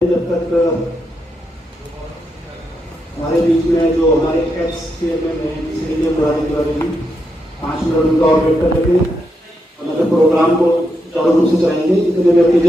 जब तक हमारे बीच में जो हमारे एक्स चेयरमैन जी पाँच मिनट उनका कर मतलब प्रोग्राम को चालू रूप से चलाएँगे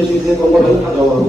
से आ जाओ आप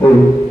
ब्रह्मा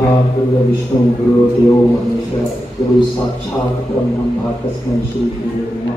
गुरु विष्णु गुरु देव महेश्वर गुरु साक्षात ब्रह्म तस्मै श्री गुरु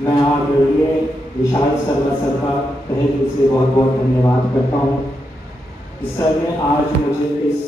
मैं आपके लिए विशाल शर्मा सर का तहे दिल से बहुत बहुत धन्यवाद करता हूँ सर ने आज मुझे इस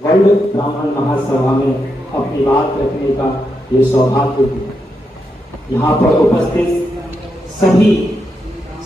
वर्ल्ड ब्राह्मण महासभा में अपनी बात रखने का ये सौभाग्य दिया यहाँ पर उपस्थित सभी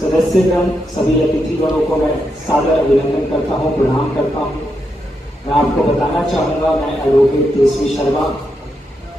सदस्यगण सभी अतिथिगणों को मैं सादर अभिनंदन करता हूँ प्रणाम करता हूँ मैं आपको बताना चाहूँगा, मैं एडवोकेट तेजस्वी शर्मा।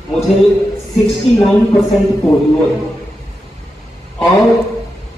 मुझे 69 परसेंट पोलियो है। और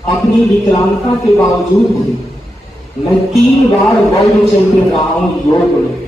अपनी विकलांगता के बावजूद भी मैं तीन बार वर्ल्ड चैंपियन रहा हूँ योग में।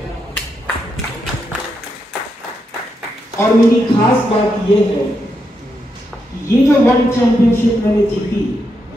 और मेरी खास बात यह है कि ये जो वर्ल्ड चैंपियनशिप मैंने जीती,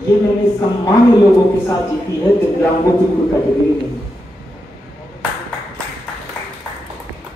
ये मैंने सामान्य लोगों के साथ जीती है दिव्यांगों की कोई कैटेगरी में।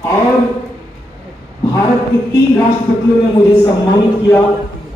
और भारत के तीन राष्ट्रपतियों ने मुझे सम्मानित किया।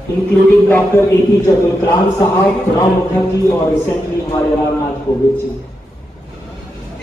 Including doctor A P Abdul Kalam साहब प्रणब मुखर्जी और रिसेंटली हमारे रामनाथ कोविंद जी।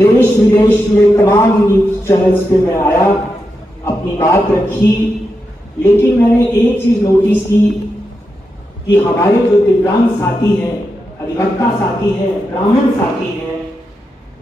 देश विदेश में तमाम न्यूज़ चैनल्स पे मैं आया, अपनी बात रखी। लेकिन मैंने एक चीज़ नोटिस की कि हमारे जो दिव्यांग साथी हैं, अधिवक्ता साथी हैं, ब्राह्मण साथी हैं,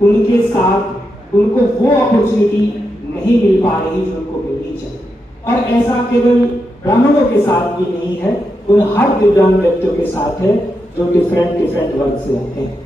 उनके साथ उनको वो अपॉर्चुनिटी नहीं मिल पा रही जो उनको मिलनी चाहिए। और ऐसा केवल ब्राह्मणों के साथ भी नहीं है, उन हर दिव्यांग व्यक्तियों के साथ है, जो डिफरेंट डिफरेंट वर्ग से आते हैं।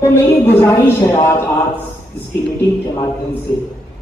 तो मेरी गुजारिश है आज आज इसकी मीटिंग के माध्यम से,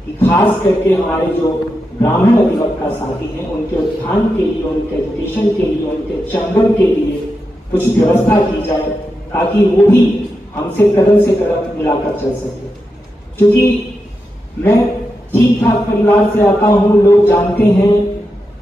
कि खास करके हमारे जो ब्राह्मण अधिवक्ता साथी हैं, उनके उत्थान के लिए, उनके एजुकेशन के लिए, उनके चंबल के लिए कुछ व्यवस्था की जाए, ताकि वो भी हमसे कदम से कदम मिलाकर चल सके। क्योंकि मैं ठीक ठाक परिवार से आता हूँ, लोग जानते हैं।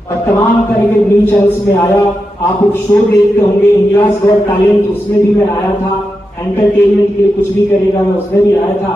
और तमाम तरह के न्यूज़ चैनल्स में आया। आप एक शो देखते होंगे इंडिया गॉड टैलेंट उसमें भी मैं आया था। एंटरटेनमेंट के लिए कुछ भी करेगा, मैं उसमें भी आया था।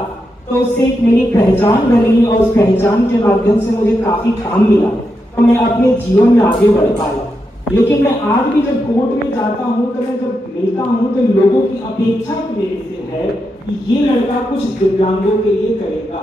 तो उससे एक मेरी पहचान बनी और उस पहचान के माध्यम से मुझे काफ़ी काम मिला। तो मैं अपने जीवन में आगे बढ़ पाया। लेकिन मैं आज भी जब कोर्ट में जाता हूँ तो मैं जब मिलता हूँ तो लोगों की अपेक्षा मेरे से है कि ये लड़का कुछ दिव्यांगों के लिए करेगा।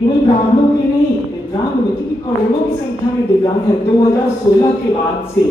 केवल ब्राह्मणों के नहीं, दिव्यांग में क्योंकि करोड़ों की संख्या में दिव्यांग है। 2016 के बाद से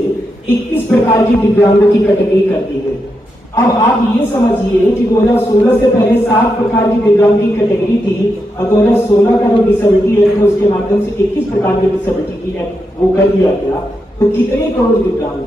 21 प्रकार की दिव्यांगों की कैटेगरी कर दी गई। अब आप ये समझिए कि 2016 से पहले सात प्रकार की दिव्यांग की कैटेगरी थी और 2016 का जो डिसेबिलिटी एक्ट है, उसके माध्यम से 21 प्रकार की डिसेबिलिटी की एक्ट वो कर दिया गया। तो कितने करोड़ दिव्यांग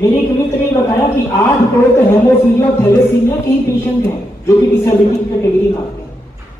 मेरे एक मित्र ने बताया कि आठ करोड़ तो हेमोफीलिया थैलेसीमिया के ही पेशेंट हैं, जो कि डिसेबिलिटी की कैटेगरी में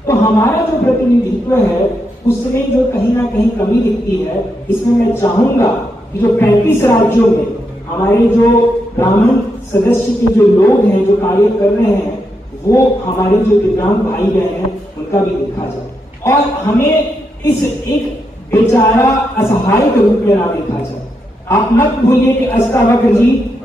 तो हमारा जो प्रतिनिधित्व है, उसमें जो कहीं ना कहीं कमी दिखती है, इसमें मैं चाहूँगा कि जो पैंतीस राज्यों में हमारे जो ब्राह्मण सदस्य के जो लोग हैं, जो कार्य कर रहे हैं, वो हमारे जो दिव्यांग भाई बहन हैं, उनका भी देखा जाए। और हमें इस एक बेचारा असहाय के रूप में ना देखा जाए। आप मत भूलिए कि अष्टावक्र जी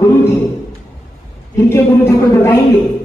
गुरु थे। इनके गुरु थे, कोई बताएँगे?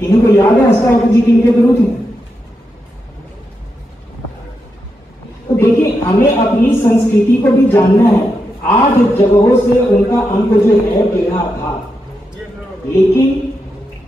किन्हीं को याद है अष्टावक्र जी किनके गुरु थे तो देखिए हमें अपनी संस्कृति को भी जानना है आठ जगहों से उनका अंक जो है गिरा था लेकिन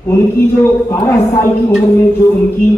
उनकी जो बारह साल की उम्र में जो उनकी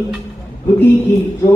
बुद्धि थी जो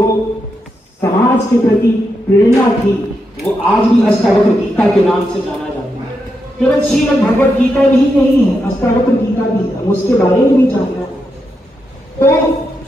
समाज के प्रति प्रेरणा थी वो आज भी अष्टावक्र गीता के नाम से जाना जाता है केवल श्रीमद भगवत गीता भी नहीं है अष्टावक्र गीता भी है हम उसके बारे में भी जानना है तो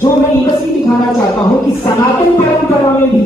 जो मैं ये बस दिखाना चाहता हूँ कि सनातन परंपरा में भी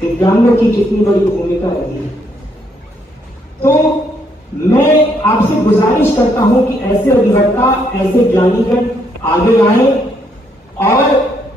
दिव्यांगों की कितनी बड़ी भूमिका रही है। तो मैं आपसे गुजारिश करता हूँ कि ऐसे अधिवक्ता, ऐसे ज्ञानीगण आगे आए और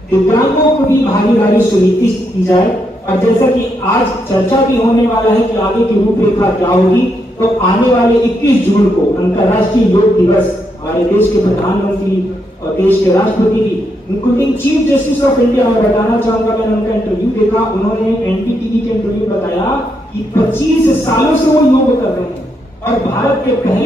दिव्यांगों को भी भागीदारी सुनिश्चित की जाए। और जैसा कि आज चर्चा भी होने वाला है कि आगे की रूपरेखा क्या होगी तो आने वाले 21 जून को अंतर्राष्ट्रीय योग दिवस हमारे देश के प्रधानमंत्री और देश के राष्ट्रपति भी। Including chief justice of India मैं बताना चाहूँगा, मैंने उनका इंटरव्यू देखा, उन्होंने एनडीटीवी के इंटरव्यू बताया कि 25 सालों से वो योग कर रहे हैं। और भारत के पहले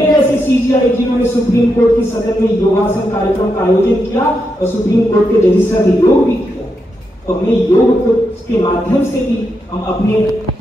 ऐसे सीजीआई जिन्होंने सुप्रीम कोर्ट की सदन में योगासन कार्यक्रम का आयोजन किया और सुप्रीम कोर्ट के जजेस का योग भी किया। तो हमें योग के माध्यम से भी हम अपने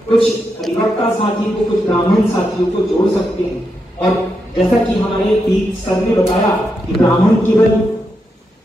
कुछ अधिवक्ता साथी को, कुछ ब्राह्मण साथियों को जोड़ सकते हैं। और जैसा कि हमारे सर ने बताया कि ब्राह्मण केवल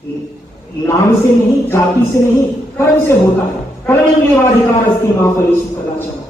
नाम से नहीं, जाति से नहीं, कर्म से होता है। कर्म अधिकार अस्ति माँ फलेश कदाचार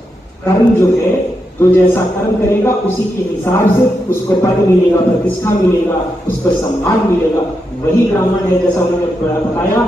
कर्म जो है तो जैसा कर्म करेगा, उसी के हिसाब से उसको पद मिलेगा, प्रतिष्ठा मिलेगा, उसको सम्मान मिलेगा। वही ब्राह्मण है, जैसा उन्होंने बताया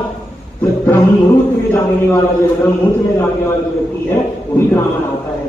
ब्रह्मूर्त में जाने वाला, जो ब्रह्मूर्त में जाने वाला जो व्यक्ति है वही ब्राह्मण आता है।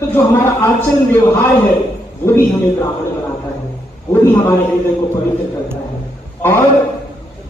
तो जो हमारा आचरण व्यवहार है, वो भी हमें ब्राह्मण बनाता है। वो भी हमारे हृदय को पवित्र करता है। और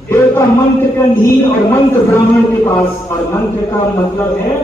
देवता मंत्र कंधीर और मंत्र ब्राह्मण के पास। और मंत्र का मतलब है,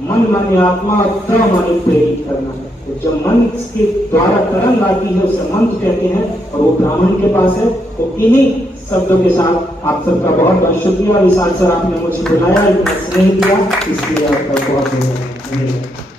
मन मन आत्मा और मन प्रेरित करना। तो जब मंत्र के द्वारा तरंग आती है, उसे मंत्र कहते हैं, और वो ब्राह्मण के पास है तो इन्हीं शब्दों के साथ आप सबका बहुत बहुत शुक्रिया। विशाल सर आपने मुझे बुलाया स्नेह दिया, इसलिए आपका बहुत धन्यवाद।